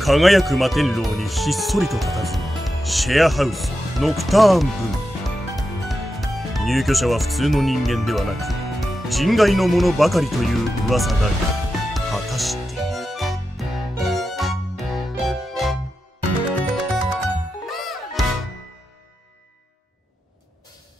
輝く摩天楼にひっそりと佇むシェアハウスノクターンブー入居者は普通の人間ではなく人外のものばかりという噂だが果たして。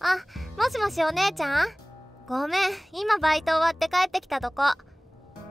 あもしもしお姉ちゃん？ごめん。今バイト終わって帰ってきたとこ。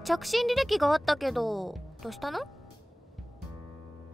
着信履歴があったけどどうしたの？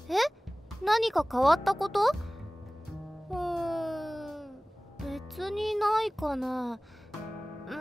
え？何か変わったこと？うーん別にないかな。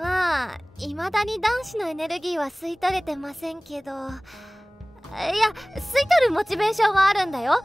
まあ未だに男子のエネルギーは吸い取れてませんけど。いや吸い取るモチベーションはあるんだよ。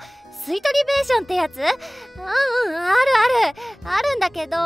吸い取りベーションってやつ？うんうんあるある。あるんだけど。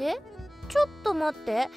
え？ちょっと待って。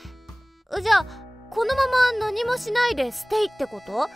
じゃあこのまま何もしないで stay ってこと？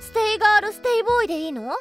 stay girl stay boy でいいの？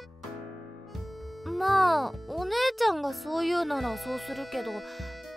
まあお姉ちゃんがそう言うならそうするけど。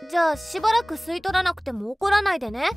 じゃあしばらく吸い取らなくても怒らないでね。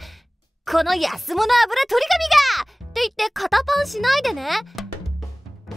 この安物油取り紙が！って言って肩パンしないでね。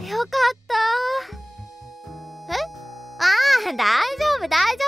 よかった。え？ああ大丈夫大丈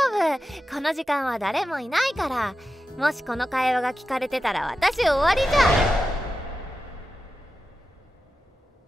夫。この時間は誰もいないから。もしこの会話が聞かれてたら私終わりじゃ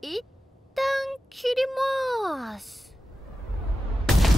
一旦切ります。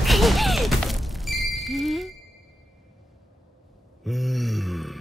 うーん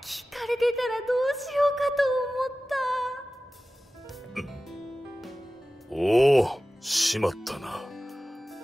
聞かれてたらどうしようかと思った。おおしまったな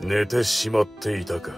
寝てしまっていたか。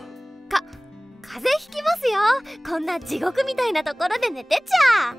風邪ひきますよ。こんな地獄みたいなところで寝てちゃ。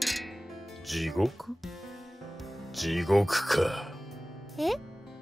地獄？地獄か。え？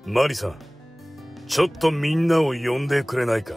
マリさんちょっとみんなを呼んでくれないか？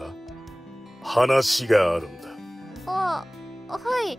話があるんだ。あはい。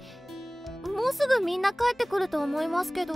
もうすぐみんな帰ってくると思いますけど。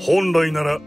本来なら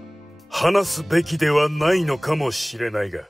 話すべきではないのかもしれないが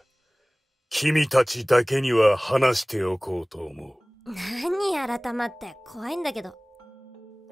君たちだけには話しておこうと思何改まって怖いんだけど。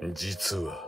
う実は。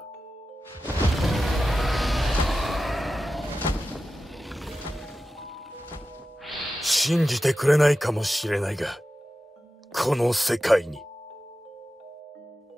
信じてくれないかもしれないがこの世界に。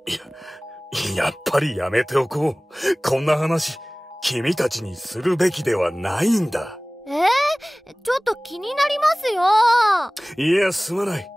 いややっぱりやめておこう。こんな話君たちにするべきではないんだ。えー、ちょっと気になりますよ。いやすまない。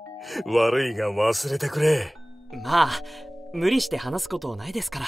悪いが忘れてくれ。まあ無理して話すことはないですから。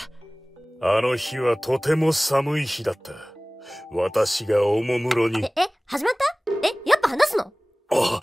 あの日はとても寒い日だった。私がおもむろに。ええ始まった？えやっぱ話すの？あ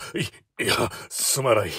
いいやすまない。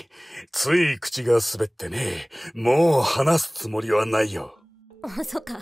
つい口が滑ってね。もう話すつもりはないよ。あそっか。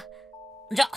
じゃ、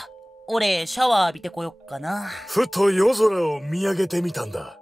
俺、シャワー浴びてこよっかな。ふと夜空を見上げてみたんだ。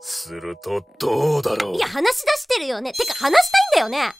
するとどうだろう。いや話し出してるよね。てか話したいんだよね。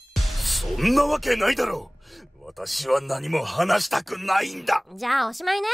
そんなわけないだろう。私は何も話したくないんだ。じゃあおしまいね。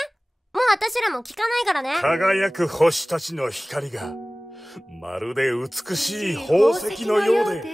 もう私らも聞かないからね。輝く星たちの光がまるで美しい宝石のようで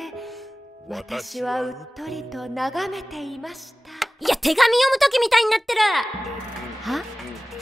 私はうっとりと眺めていました。いや手紙読む時みたいになってる。は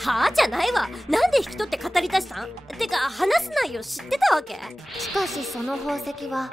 はあじゃないわ。なんで引き取って語り出したん？てか話す内容知ってたわけ？しかしその宝石は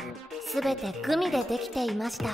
全てグミでできていました。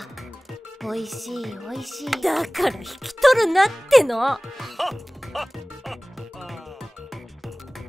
美味しい美味しい。だから引き取るなっての？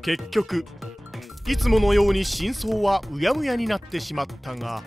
結局いつものように真相はうやむやになってしまったが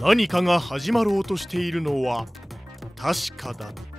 何かが始まろうとしているのは確かだった